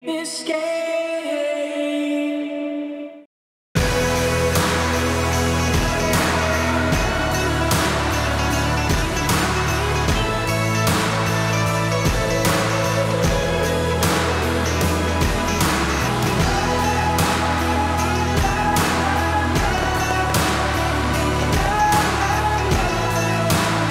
I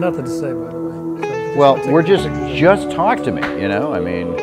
got nothing to say, by the way. So Well, we're just, just talk to me, you know? I mean,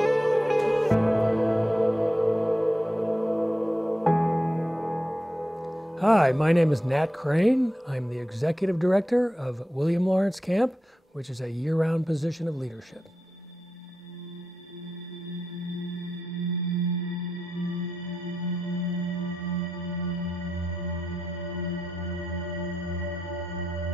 Hi, my name is Nat Crane. I'm the executive director of William Lawrence Camp, which is a year round position of leadership.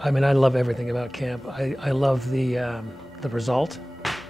I mean, I love everything about camp. I, I love the, um, the result,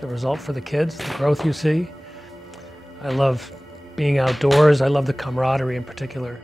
the result for the kids, the growth you see. I love being outdoors. I love the camaraderie in particular.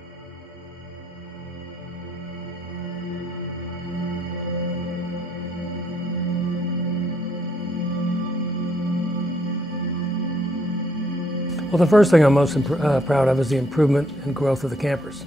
Well, the first thing I'm most uh, proud of is the improvement and growth of the campers.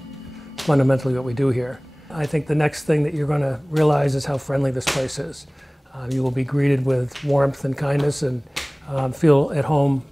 Fundamentally, what we do here. I think the next thing that you're going to realize is how friendly this place is. Uh, you will be greeted with warmth and kindness and um, feel at home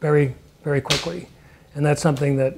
very, very quickly. And that's something that,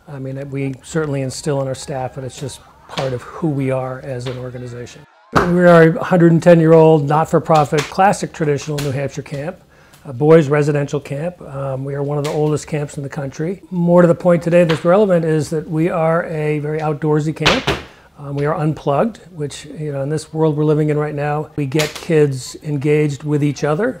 I mean, that we certainly instill in our staff, but it's just part of who we are as an organization. We are a 110 year old, not for profit, classic traditional New Hampshire camp, a boys' residential camp. Um, we are one of the oldest camps in the country. More to the point today that's relevant is that we are a very outdoorsy camp. Um, we are unplugged, which, you know, in this world we're living in right now, we get kids engaged with each other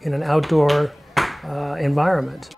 in an outdoor uh, environment.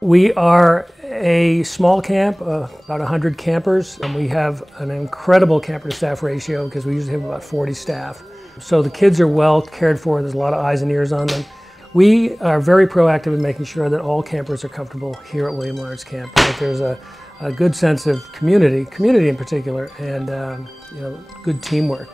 We are a small camp, uh, about 100 campers, and we have an incredible camper to staff ratio because we usually have about 40 staff. So the kids are well cared for, there's a lot of eyes and ears on them. We are very proactive in making sure that all campers are comfortable here at William Lawrence Camp, there's a, a good sense of community, community in particular, and um, you know, good teamwork.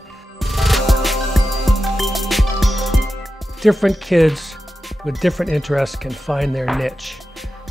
different kids with different interests can find their niche.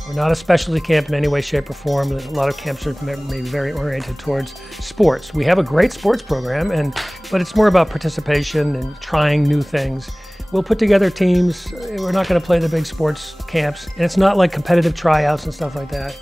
We're not a specialty camp in any way, shape, or form. A lot of camps are maybe very oriented towards sports. We have a great sports program, and but it's more about participation and trying new things. We'll put together teams. We're not going to play the big sports camps, and it's not like competitive tryouts and stuff like that.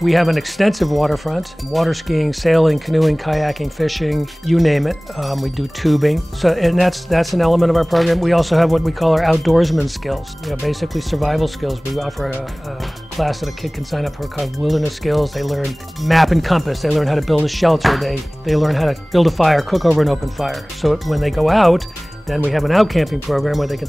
We have an extensive waterfront, water skiing, sailing, canoeing, kayaking, fishing, you name it. Um, we do tubing. So, and that's that's an element of our program. We also have what we call our outdoorsman skills, you know, basically survival skills. We offer a, a class that a kid can sign up for called Wilderness Skills. They learn map and compass. They learn how to build a shelter. They, they learn how to build a fire, cook over an open fire. So when they go out, then we have an out camping program where they can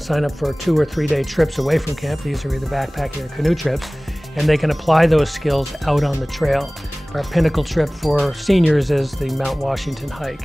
sign up for two or three day trips away from camp. These are either backpacking or canoe trips and they can apply those skills out on the trail. Our pinnacle trip for seniors is the Mount Washington hike.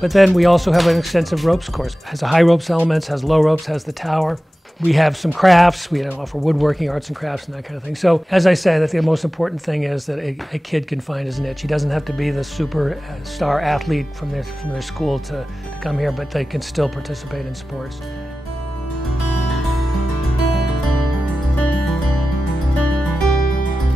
But then we also have an extensive ropes course. It has a high ropes elements, has low ropes, has the tower. We have some crafts, we offer woodworking, arts and crafts, and that kind of thing. So, as I say, that the most important thing is that a, a kid can find his niche. He doesn't have to be the super uh, star athlete from their, from their school to, to come here, but they can still participate in sports.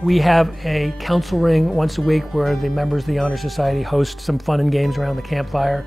We have a council ring once a week where the members of the Honor Society host some fun and games around the campfire.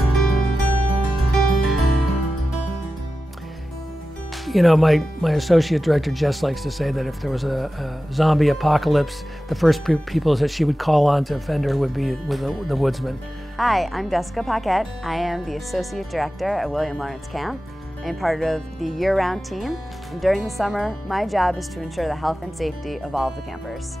You know, my, my associate director Jess likes to say that if there was a, a zombie apocalypse, the first pe- people that she would call on to defend her would be with the, the woodsman. Hi, I'm Jessica Paquette. I am the Associate Director at William Lawrence Camp. I'm part of the year-round team, and during the summer, my job is to ensure the health and safety of all of the campers.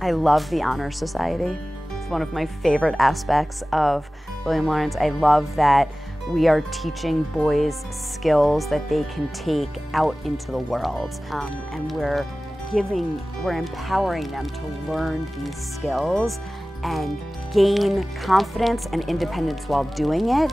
I love the Honor Society. It's one of my favorite aspects of William Lawrence. I love that we are teaching boys skills that they can take out into the world. Um, and we're giving, we're empowering them to learn these skills and gain confidence and independence while doing it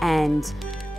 and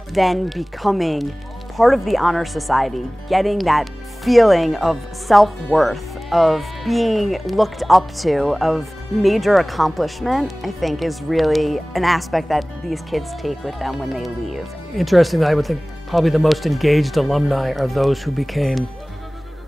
then becoming part of the honor society, getting that feeling of self-worth, of being looked up to, of major accomplishment, I think is really an aspect that these kids take with them when they leave. Interestingly, I would think probably the most engaged alumni are those who became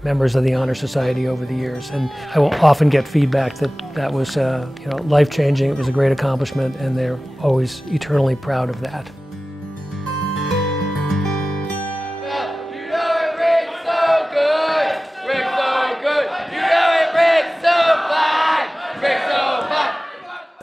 members of the Honor Society over the years. And I will often get feedback that that was uh, you know, life-changing, it was a great accomplishment, and they're always eternally proud of that.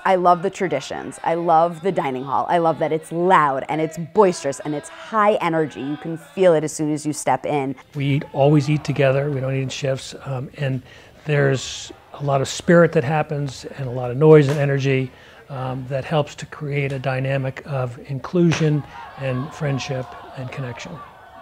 I love the traditions. I love the dining hall. I love that it's loud and it's boisterous and it's high energy. You can feel it as soon as you step in. We eat, always eat together. We don't eat in shifts. Um, and there's a lot of spirit that happens and a lot of noise and energy um, that helps to create a dynamic of inclusion and friendship and connection.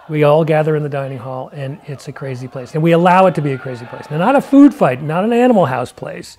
We all gather in the dining hall and it's a crazy place. And we allow it to be a crazy place. Now, not a food fight, not an animal house place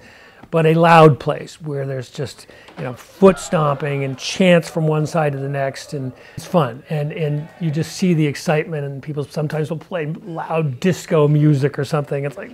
but a loud place where there's just you know foot stomping and chants from one side to the next and it's fun. And and you just see the excitement and people sometimes will play loud disco music or something. It's like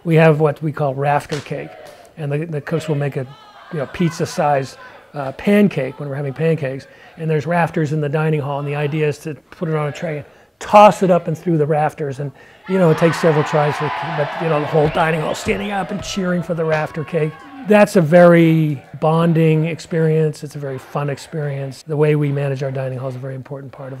we have what we call rafter cake and the, the cooks will make a you know pizza size uh, pancake when we're having pancakes and there's rafters in the dining hall and the idea is to put it on a tray toss it up and through the rafters and you know, it takes several tries, for, but you know, the whole dining hall standing up and cheering for the rafter cake. That's a very bonding experience. It's a very fun experience. The way we manage our dining hall is a very important part of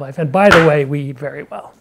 life. And by the way, we eat very well.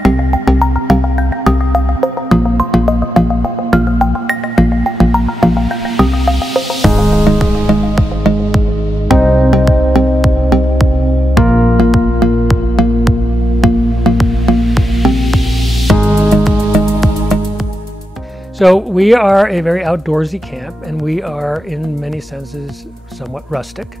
So we are a very outdoorsy camp and we are in many senses somewhat rustic.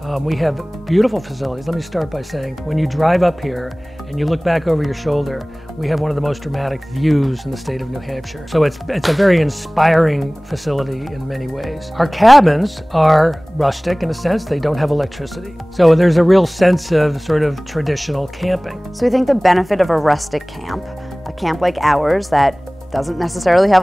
Um, we have beautiful facilities. Let me start by saying when you drive up here and you look back over your shoulder, we have one of the most dramatic views in the state of New Hampshire. So it's, it's a very inspiring facility in many ways. Our cabins are rustic in a sense, they don't have electricity. So there's a real sense of sort of traditional camping. So we think the benefit of a rustic camp, a camp like ours that doesn't necessarily have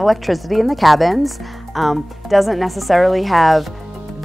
electricity in the cabins, um, doesn't necessarily have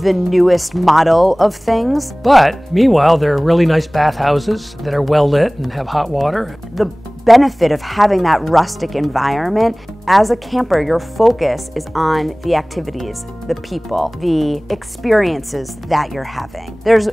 the newest model of things. But meanwhile, there are really nice bathhouses that are well lit and have hot water. The benefit of having that rustic environment, as a camper, your focus is on the activities, the people, the experiences that you're having. There's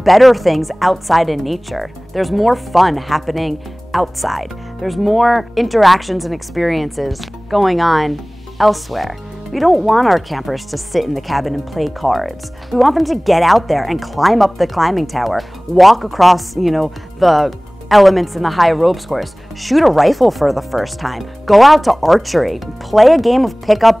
better things outside in nature. There's more fun happening outside. There's more interactions and experiences going on elsewhere. We don't want our campers to sit in the cabin and play cards. We want them to get out there and climb up the climbing tower, walk across, you know, the elements in the high ropes course, shoot a rifle for the first time, go out to archery, play a game of pickup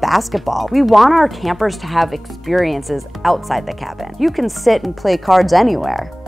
basketball. We want our campers to have experiences outside the cabin. You can sit and play cards anywhere.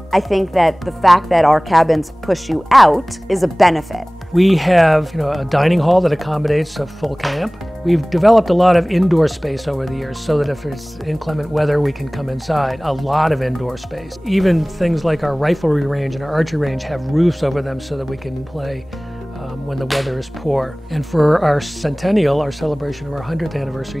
I think that the fact that our cabins push you out is a benefit. We have you know, a dining hall that accommodates a full camp. We've developed a lot of indoor space over the years so that if it's inclement weather, we can come inside. A lot of indoor space. Even things like our riflery range and our archery range have roofs over them so that we can play um, when the weather is poor. And for our centennial, our celebration of our 100th anniversary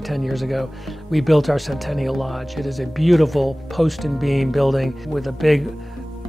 10 years ago, we built our Centennial Lodge. It is a beautiful post and beam building with a big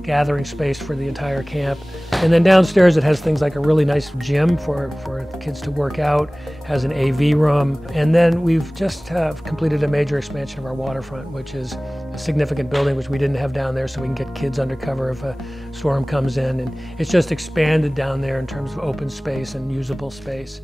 gathering space for the entire camp. And then downstairs it has things like a really nice gym for, for kids to work out, has an AV room. And then we've just have completed a major expansion of our waterfront, which is a significant building which we didn't have down there so we can get kids undercover if a storm comes in. And it's just expanded down there in terms of open space and usable space.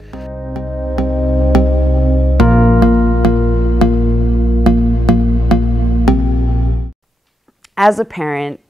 As a parent,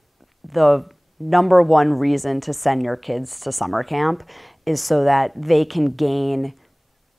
the number one reason to send your kids to summer camp is so that they can gain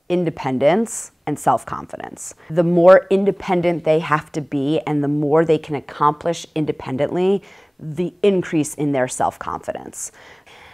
independence and self confidence. The more independent they have to be and the more they can accomplish independently, the increase in their self confidence.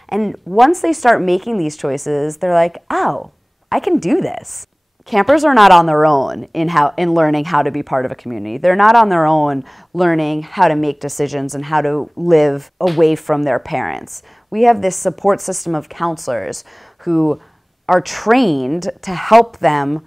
And once they start making these choices, they're like, oh, I can do this. Campers are not on their own in how in learning how to be part of a community. They're not on their own learning how to make decisions and how to live away from their parents. We have this support system of counselors who are trained to help them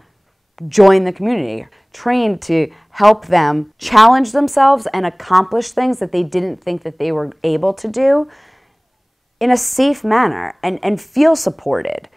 join the community, trained to help them challenge themselves and accomplish things that they didn't think that they were able to do in a safe manner and, and feel supported.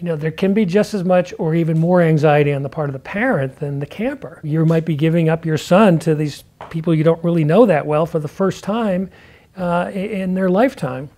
You know, there can be just as much or even more anxiety on the part of the parent than the camper. You might be giving up your son to these people you don't really know that well for the first time uh, in their lifetime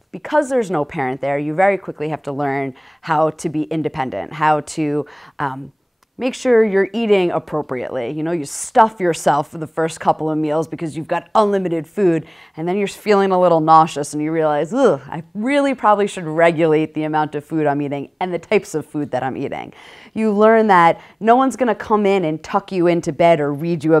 because there's no parent there, you very quickly have to learn how to be independent, how to um, make sure you're eating appropriately. You know, you stuff yourself for the first couple of meals because you've got unlimited food, and then you're feeling a little nauseous and you realize, ugh, I really probably should regulate the amount of food I'm eating and the types of food that I'm eating. You learn that no one's gonna come in and tuck you into bed or read you a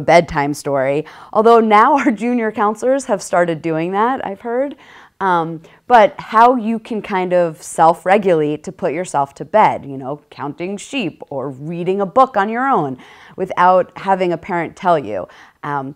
bedtime story, although now our junior counselors have started doing that, I've heard. Um, but how you can kind of self regulate to put yourself to bed, you know, counting sheep or reading a book on your own without having a parent tell you. Um,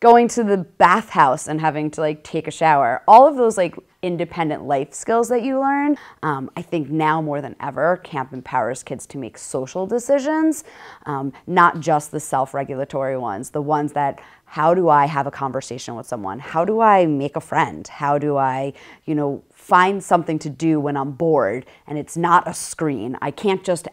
going to the bathhouse and having to like take a shower. All of those like independent life skills that you learn. Um, I think now more than ever, camp empowers kids to make social decisions, um, not just the self regulatory ones, the ones that how do I have a conversation with someone? How do I make a friend? How do I, you know, find something to do when I'm bored and it's not a screen? I can't just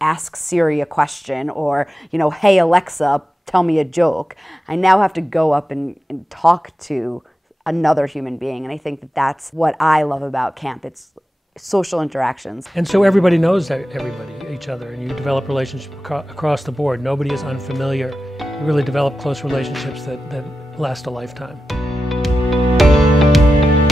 ask Siri a question or, you know, hey Alexa, tell me a joke. I now have to go up and, and talk to another human being. And I think that that's what I love about camp. It's social interactions. And so everybody knows everybody, each other, and you develop relationships across the board. Nobody is unfamiliar. You really develop close relationships that, that last a lifetime.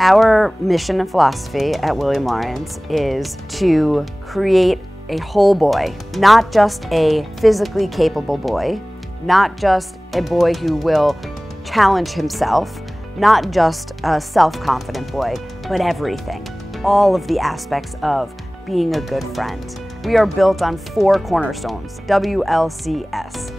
Our mission and philosophy at William Lawrence is to create a whole boy, not just a physically capable boy, not just a boy who will challenge himself, not just a self-confident boy, but everything, all of the aspects of being a good friend. We are built on four cornerstones, WLCS.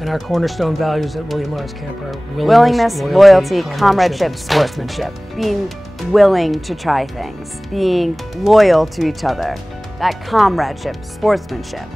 And our cornerstone values at William Lawrence Camp are willingness, willingness loyalty, loyalty comradeship, sportsmanship. Being willing to try things, being loyal to each other, that comradeship, sportsmanship.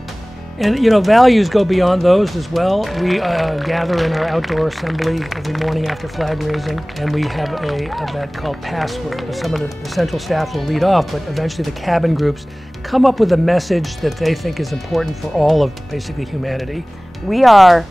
And you know, values go beyond those as well. We uh, gather in our outdoor assembly every morning after flag raising, and we have a event called Password. Some of the, the central staff will lead off, but eventually the cabin groups come up with a message that they think is important for all of basically humanity. We are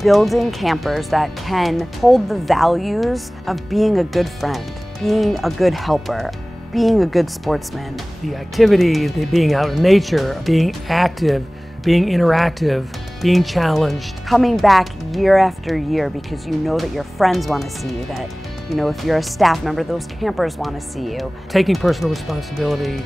building campers that can hold the values of being a good friend, being a good helper, being a good sportsman. The activity, the being out in nature, being active, being interactive, being challenged. Coming back year after year because you know that your friends want to see you, that you know if you're a staff member, those campers want to see you. Taking personal responsibility,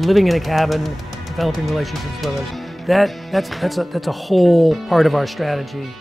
living in a cabin, developing relationships with others, that, that's, that's, a, that's a whole part of our strategy.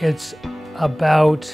It's about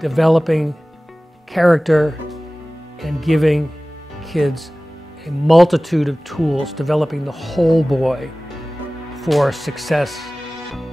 developing character and giving kids a multitude of tools, developing the whole boy for success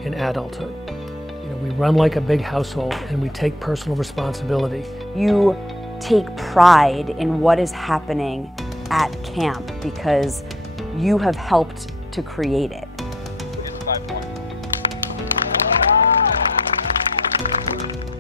in adulthood. You know, we run like a big household and we take personal responsibility. You take pride in what is happening at camp because you have helped to create it.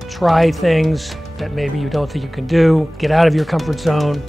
Try things that maybe you don't think you can do, get out of your comfort zone,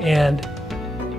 and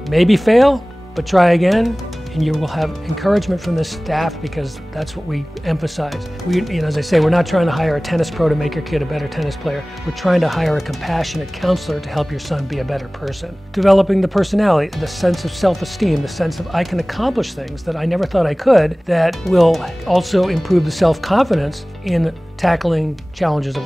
maybe fail, but try again and you will have encouragement from the staff because that's what we emphasize. We, you know, as I say, we're not trying to hire a tennis pro to make your kid a better tennis player. We're trying to hire a compassionate counselor to help your son be a better person. Developing the personality, the sense of self-esteem, the sense of I can accomplish things that I never thought I could that will also improve the self-confidence in tackling challenges of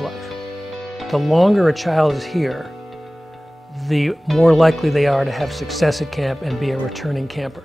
life. The longer a child is here, the more likely they are to have success at camp and be a returning camper.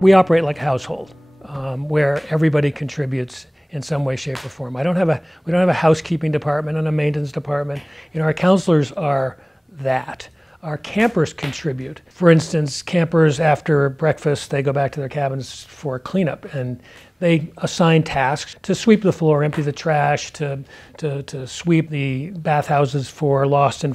We operate like a household um, where everybody contributes in some way, shape, or form. I don't have a, we don't have a housekeeping department and a maintenance department. You know, our counselors are that. Our campers contribute. For instance, campers after breakfast, they go back to their cabins for cleanup and they assign tasks to sweep the floor, empty the trash, to, to, to sweep the bathhouses for lost and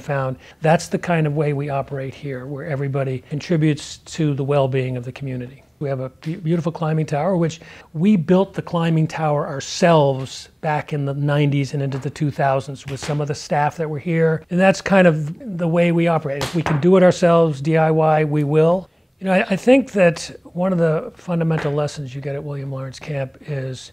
found. That's the kind of way we operate here, where everybody contributes to the well being of the community. We have a beautiful climbing tower, which we built the climbing tower ourselves back in the 90s and into the 2000s with some of the staff that were here. And that's kind of the way we operate. If we can do it ourselves, DIY, we will. You know, I, I think that one of the fundamental lessons you get at William Lawrence Camp is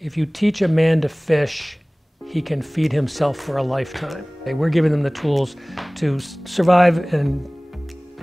if you teach a man to fish, he can feed himself for a lifetime. We're giving them the tools to survive and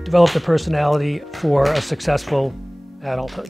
develop the personality for a successful adulthood.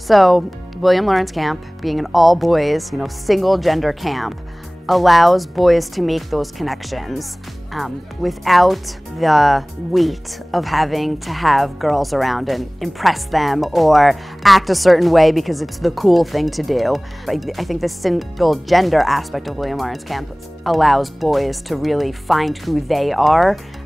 So, William Lawrence Camp, being an all boys, you know, single gender camp, allows boys to make those connections um, without the weight of having to have girls around and impress them or act a certain way because it's the cool thing to do. I, I think the single gender aspect of William Lawrence Campus allows boys to really find who they are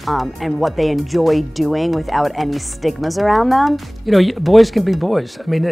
um, and what they enjoy doing without any stigmas around them. You know, boys can be boys. I mean,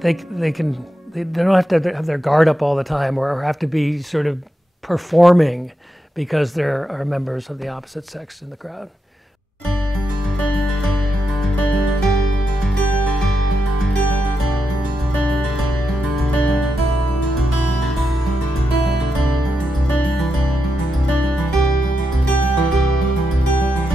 they, they can they, they don't have to have their guard up all the time or have to be sort of performing because there are members of the opposite sex in the crowd.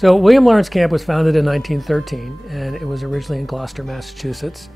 So William Lawrence Camp was founded in 1913 and it was originally in Gloucester, Massachusetts.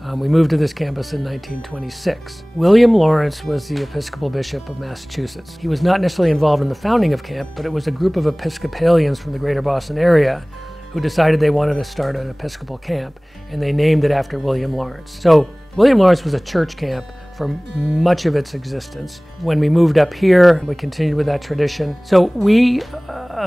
Um, we moved to this campus in 1926. William Lawrence was the Episcopal Bishop of Massachusetts. He was not necessarily involved in the founding of camp, but it was a group of Episcopalians from the greater Boston area who decided they wanted to start an Episcopal camp, and they named it after William Lawrence. So William Lawrence was a church camp for much of its existence. When we moved up here, we continued with that tradition. So we uh,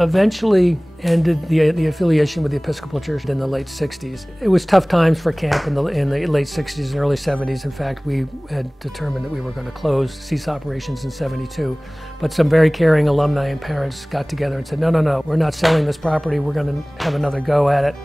eventually ended the, the affiliation with the Episcopal Church in the late 60s. It was tough times for camp in the, in the late 60s and early 70s. In fact, we had determined that we were going to close, cease operations in 72. But some very caring alumni and parents got together and said, no, no, no, we're not selling this property. We're going to have another go at it.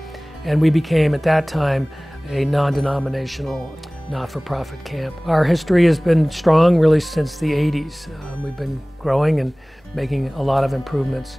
And we became, at that time, a non-denominational not-for-profit camp. Our history has been strong really since the 80s. Um, we've been growing and making a lot of improvements.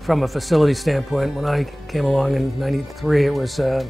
From a facility standpoint, when I came along in 93, it was uh,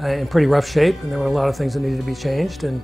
in pretty rough shape and there were a lot of things that needed to be changed. And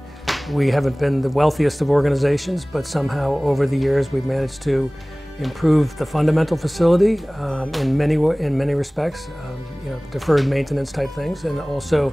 we haven't been the wealthiest of organizations, but somehow over the years we've managed to improve the fundamental facility um, in many in many respects, um, you know, deferred maintenance type things, and also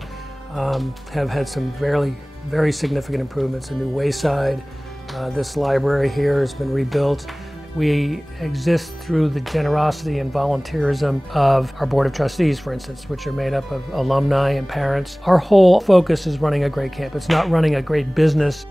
um, have had some very, very significant improvements. A new wayside, uh, this library here has been rebuilt. We exist through the generosity and volunteerism of our Board of Trustees, for instance, which are made up of alumni and parents. Our whole focus is running a great camp. It's not running a great business.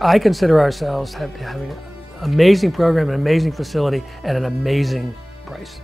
I consider ourselves having an amazing program, an amazing facility, at an amazing price.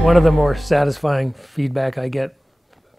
One of the more satisfying feedback I get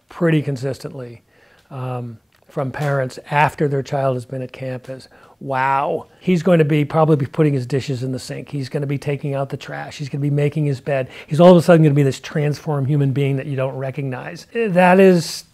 pretty consistently um, from parents after their child has been at camp is, wow, he's going to be probably be putting his dishes in the sink. He's going to be taking out the trash. He's going to be making his bed. He's all of a sudden going to be this transformed human being that you don't recognize. That is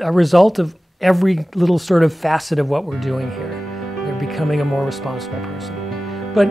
a result of every little sort of facet of what we're doing here. They're becoming a more responsible person. But,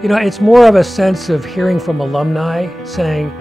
you know, it's more of a sense of hearing from alumni saying,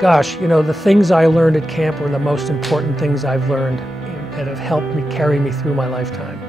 gosh, you know, the things I learned at camp were the most important things I've learned that have helped me carry me through my lifetime.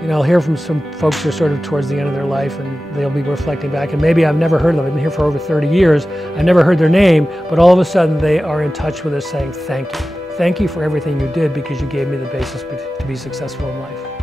You know, I'll hear from some folks who are sort of towards the end of their life and they'll be reflecting back and maybe I've never heard of them. I've been here for over 30 years. I've never heard their name, but all of a sudden they are in touch with us saying, thank you. Thank you for everything you did because you gave me the basis to be successful in life.